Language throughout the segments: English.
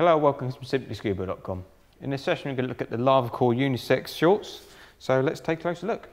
Hello, welcome to simplyscuba.com. In this session we're going to look at the Lava Core unisex shorts. So let's take a closer look.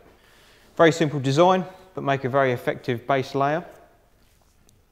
Very simple design, but make a very effective base layer.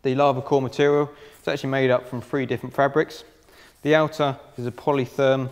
The Lava Core material is actually made up from three different fabrics. The outer is a polytherm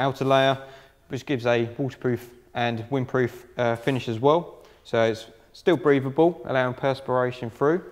outer layer, which gives a waterproof and windproof uh, finish as well. So it's still breathable, allowing perspiration through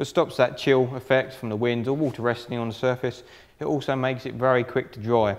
but stops that chill effect from the wind or water resting on the surface. It also makes it very quick to dry.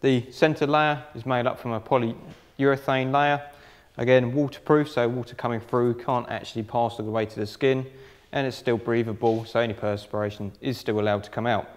The centre layer is made up from a polyurethane layer. Again, waterproof, so water coming through can't actually pass all the way to the skin and it's still breathable, so any perspiration is still allowed to come out.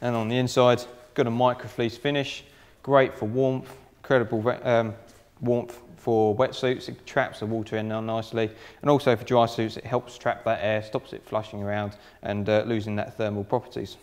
And on the inside, got a microfleece finish, great for warmth, incredible um, warmth for wetsuits, it traps the water in nicely. And also for dry suits, it helps trap that air, stops it flushing around and uh, losing that thermal properties.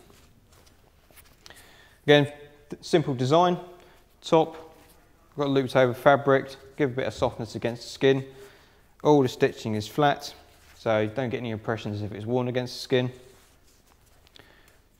Again, simple design. Top, got looped over fabric, give a bit of softness against the skin. All the stitching is flat, so don't get any impressions if it's worn against the skin.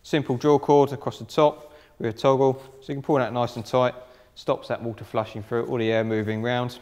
Simple draw cord across the top with a toggle, so you can pull that nice and tight, stops that water flushing through, all the air moving around.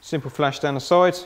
Simple flash down the side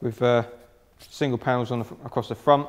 with uh, single panels on the, across the front.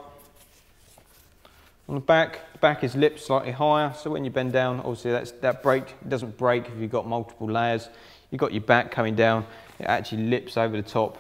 On the back, the back is lipped slightly higher, so when you bend down, obviously that's, that break doesn't break if you've got multiple layers. You've got your back coming down, it actually lips over the top,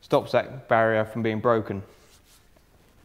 stops that barrier from being broken.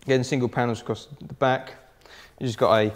Again, single panels across the back. You've just got a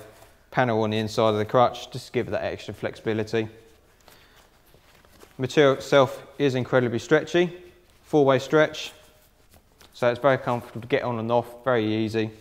panel on the inside of the crutch just to give it that extra flexibility material itself is incredibly stretchy, four-way stretch, so it's very comfortable to get on and off, very easy.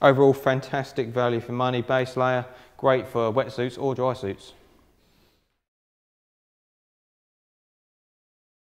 Overall, fantastic value for money base layer, great for wetsuits or dry suits.